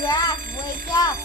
Giraffe, wake up.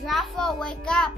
Giraffe, wake up.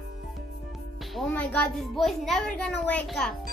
Oh my god, this boy's never gonna wake up.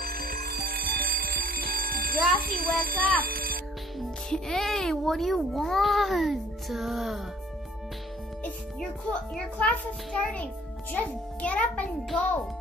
Giraffe, wake up. Hey, what do you want? It's your cl- your class is starting. Just get up and go.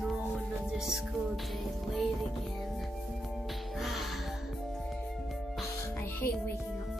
no, another school day, late again. I hate waking up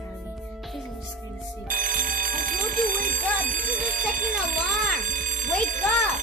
early. I think I'm just gonna sleep. I told you wake up. This is the second alarm. Wake up.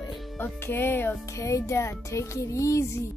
Wait, okay, okay, Dad, take it easy.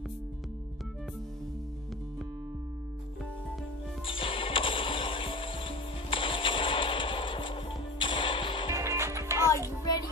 Oh, you ready?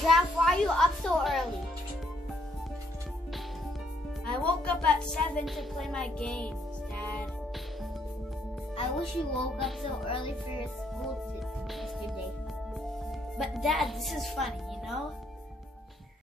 Giraffe, why are you up so early? I woke up at 7 to play my games, Dad. Wish you woke up so early for your school t-. But, Dad, this is funny, you know?